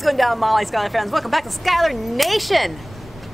What's going down, Molly Schuyler fans? Welcome back to Schuyler Nation,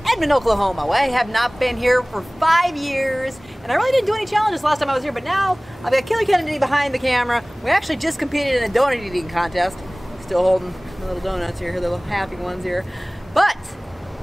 Edmond, Oklahoma. I have not been here for five years, and I really didn't do any challenges last time I was here, but now I've got Killer Kennedy behind the camera. We actually just competed in a donut eating contest. Still holding my little donuts here, the little happy ones here. But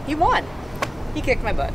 he won. He kicked my butt.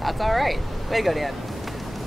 That's all right. Way to go, Dad.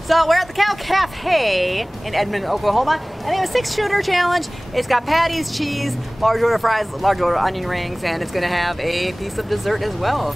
So we're at the Cow Calf-Hay in Edmond, Oklahoma, and they have a six shooter challenge. It's got patties, cheese, large order fries, large order onion rings, and it's gonna have a piece of dessert as well.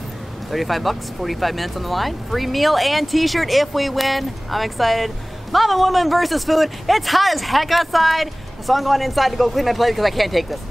35 bucks, 45 minutes on the line. Free meal and t-shirt if we win. I'm excited. Mama woman versus food. It's hot as heck outside, so I'm going inside to go clean my plate because I can't take this.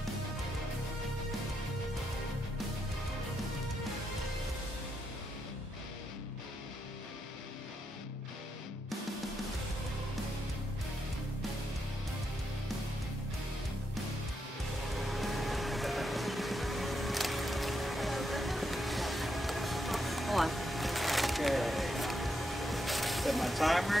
Timer.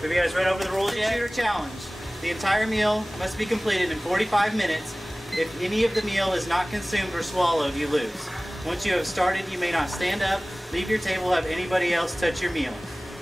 Have you guys read over the rules yet? Shooter challenge. The entire meal must be completed in 45 minutes. If any of the meal is not consumed or swallowed, you lose. Once you have started, you may not stand up, leave your table, have anybody else touch your meal.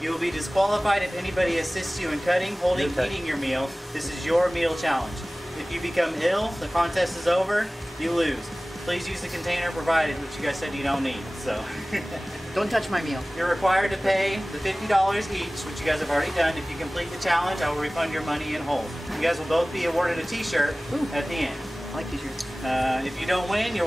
You will be disqualified if anybody assists you in cutting, holding, Okay. eating your meal. This is your meal challenge. If you become ill, the contest is over, you lose. Please use the container provided, which you guys said you don't need. So Don't touch my meal. you're required to pay the $50 each, which you guys have already done. If you complete the challenge, I will refund your money in whole. You guys will both be awarded a t-shirt at the end. I like t-shirts. Uh, if you don't win, you're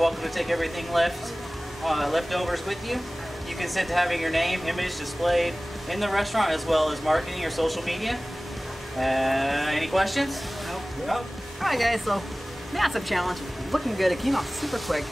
welcome to take everything left uh, leftovers with you. You consent to having your name, image displayed in the restaurant as well as marketing or social media. Uh, any questions? Nope. Nope. Alright guys, so massive challenge. Looking good. It came out super quick.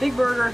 Big burger,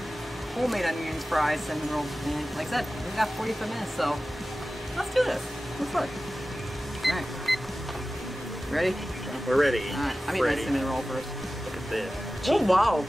homemade onions, fries, cinnamon rolls, and like I said, we got 45 minutes, so let's do this. Let's work. Alright. Ready? We're ready. Alright, I made my ready. cinnamon roll first. Look at this. Oh wow.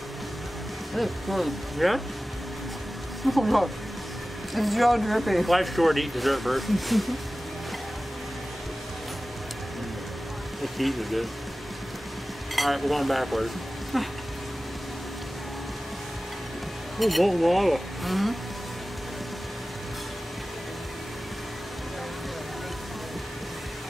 That is good. Yeah? Oh no. It's so drippy. Life's short. Eat dessert first. the cheese is good. All right, we're going backwards. Oh, molten lava.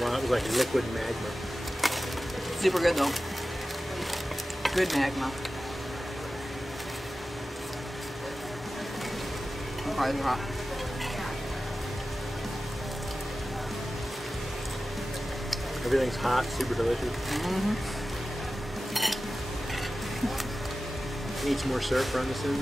Wow, that was like liquid magma. Super good though. Good magma. Fries are hot. Everything's hot, super delicious. Need some more syrup on this end.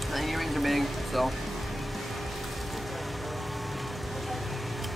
The onion rings are big, so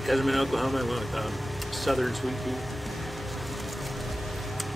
Because I'm in Oklahoma, I went with um, Southern Sweet Tea.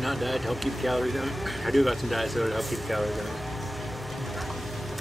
Not diet to help keep calories down. I do got some diet soda to help keep calories down.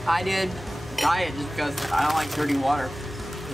I did diet just because I don't like dirty water.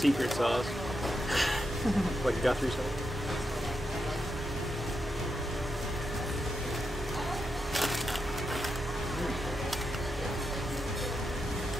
Secret sauce. like Guthrie sauce.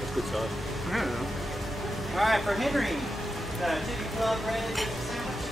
That's good sauce. I don't know. All right, for Henry, the chicken club bread is a sandwich.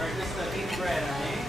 Or just the beef bread, I mean.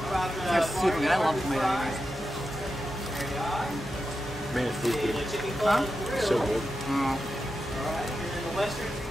How about the They're super good. I love tomato fries? There you are. Man, it's food good. chicken club. So good. Oh. All right, and then the western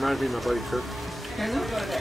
reminds me of my buddy Kirk. Here's what we're gonna do.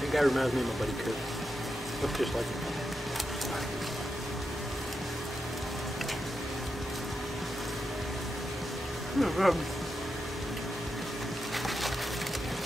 That guy reminds me of my buddy Kirk. Looks just like him.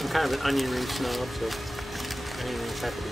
I'm kind of an onion ring snob, so onion rings have to be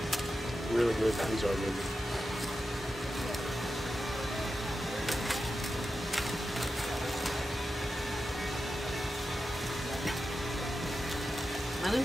really good. These are really good.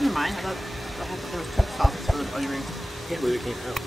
I losing my mind? I thought, I thought there was two sauces for the onion rings. can't believe it came out.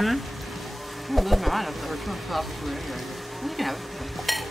Oh, those are mine. There were too much sauce for it anyway. You can have it.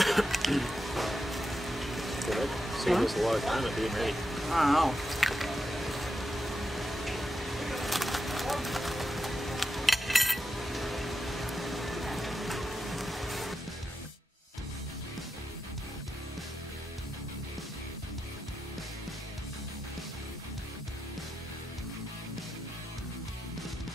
Good. Saved us a lot of time at being ready. I don't know.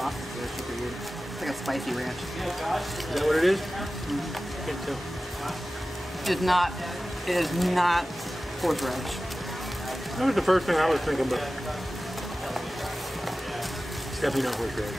Sauce is really super good. It's like a spicy ranch. Is that what it is? Can't tell. It's not. It is not horseradish. That was the first thing I was thinking, but it's definitely not horseradish.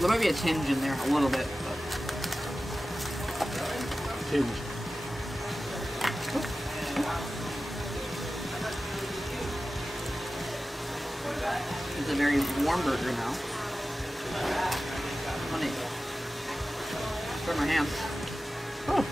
There might be a tinge in there, a little bit. But Tinge. A very warm burger now. Funny. Burn my hands. Oh.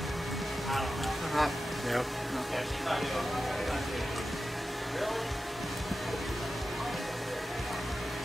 They're hot. Yeah.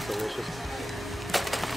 Delicious.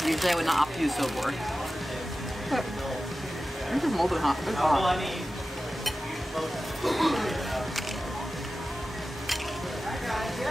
Usually I would not opt to use Silver. But it's just molded hot. It's Well,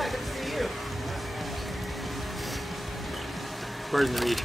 hot. I mean, yeah, good to see you. Where's the meat?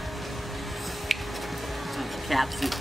Cat soup.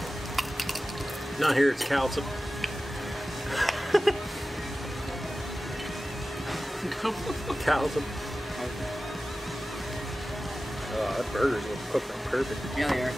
Not here, it's calcium. calcium. Oh, that burger's gonna cook them perfect. yeah, they are.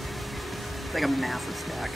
It's like a massive stack.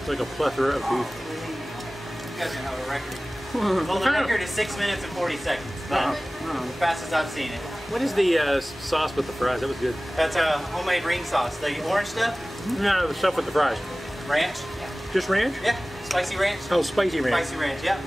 It's like a plethora of beef. You guys gonna have a record. Well, the record is six minutes and 40 seconds, but Oh. the fastest I've seen it. What is the uh, sauce with the fries? That was good. That's a homemade ring sauce. The orange stuff, No, the stuff with the fries. ranch. Yeah. Just ranch? Yeah, spicy ranch. Oh, spicy ranch. Spicy ranch, yeah.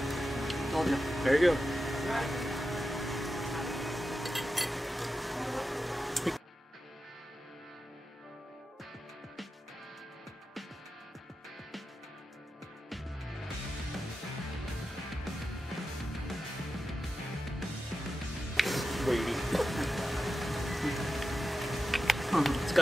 Told you. There you go.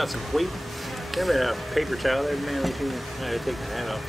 Got some weight. Damn it, a paper towel there, man. I gotta take the hat off.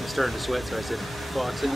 I'm starting to sweat, so I said, box it.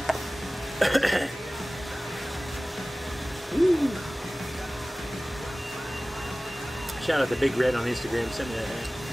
Shout out to Big Red on Instagram, sent me that hat.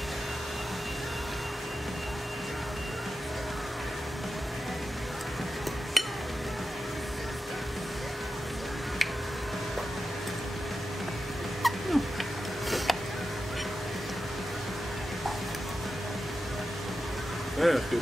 That's good.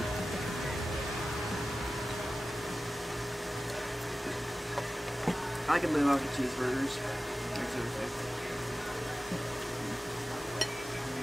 I can live off of cheeseburgers.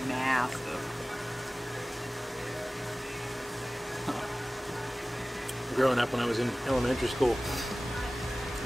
Like. Massive. growing up when I was in elementary school,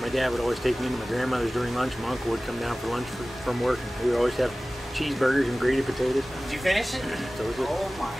my dad would always take me to my grandmother's during lunch. My uncle would come down for lunch for, from work, and we would always have cheeseburgers and grated potatoes. Did you finish it? So it Oh my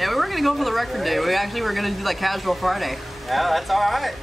Yeah, we were gonna go for the record day. We actually were gonna do like casual Friday. Yeah, that's alright.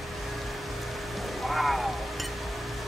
Wow.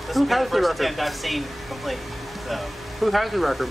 This Who will be the has the first record? I've seen complete. So, Who has the record?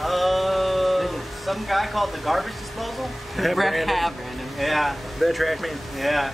uh, some guy called the garbage disposal. Brad Brandon. Brandon. Yeah, The trash man. yeah.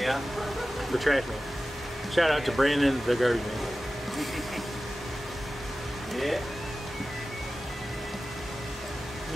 go. The trash man. Shout out to Brandon, the garbage man.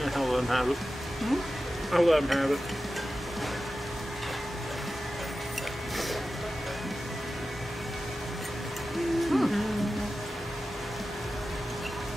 Yeah, I'll let him have it. Hmm? I'll let him have it.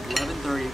Eleven thirty.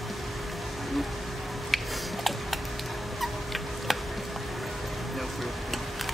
No fruit.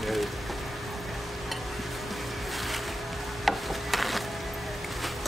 Yeah.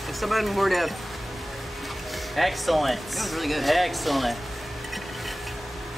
If someone were to, Excellent. That was really good. Excellent.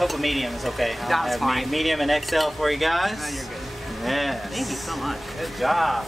Hope a medium is okay. I'll That's have fine. me- medium and XL for you guys. oh, you're good. Yes. Thank you so much. Good job.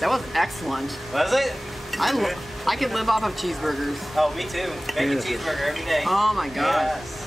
That was excellent. Was it? I lo- I could live off of cheeseburgers. Oh, me too. Bacon Yeah. cheeseburger every day. Oh my god. Yes.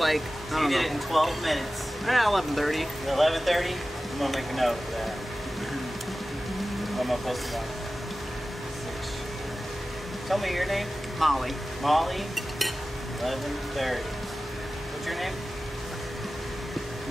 Like I You don't did know. it in 12 minutes. Eleven thirty. 11:30. I'm gonna make a note of that. Mm-hmm. I'm gonna post it on. Six. Tell me your name. Molly. Molly. 11:30. What's your name?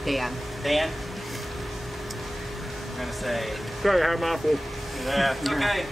Dan. Dan. I'm gonna say. Sorry, I have a mouthful. Yeah. It's okay.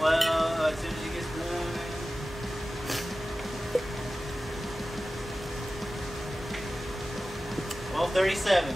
Well, as soon as you get done. Twelve thirty-seven.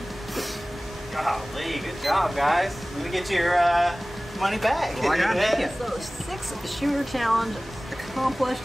Golly, good job, guys. Let me get your uh, money back. Well, I got Yeah. So six shooter challenge accomplished.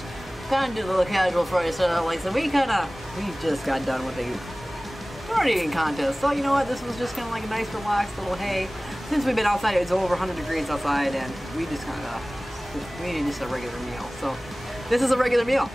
Kind of do a little casual you. So like so we kind of we just got done with the sword eating contest. So you know what? This was just kind of like a nice, relaxed little hey. Since we've been outside, it's over 100 degrees outside, and we just kind of we needed just a regular meal. So this is a regular meal.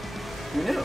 Who knew?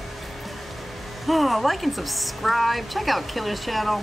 Oh, like and subscribe. Check out Killer's channel.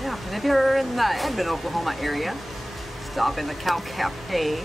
Yeah, and if you're in the Edmond, Oklahoma area, stop in the Cow Calf-Hay,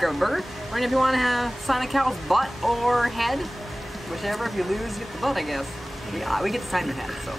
grab a or if you want to have sign a cow's butt or head, whichever. If you lose, you get the butt, I guess. We, uh, we get to time their head, so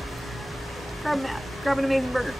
grab that. Grab an amazing burger,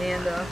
and uh,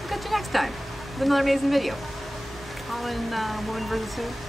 we'll catch you next time with another amazing video. Colin, uh, Woman vs. Food.